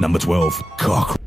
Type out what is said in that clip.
Number 12, cock.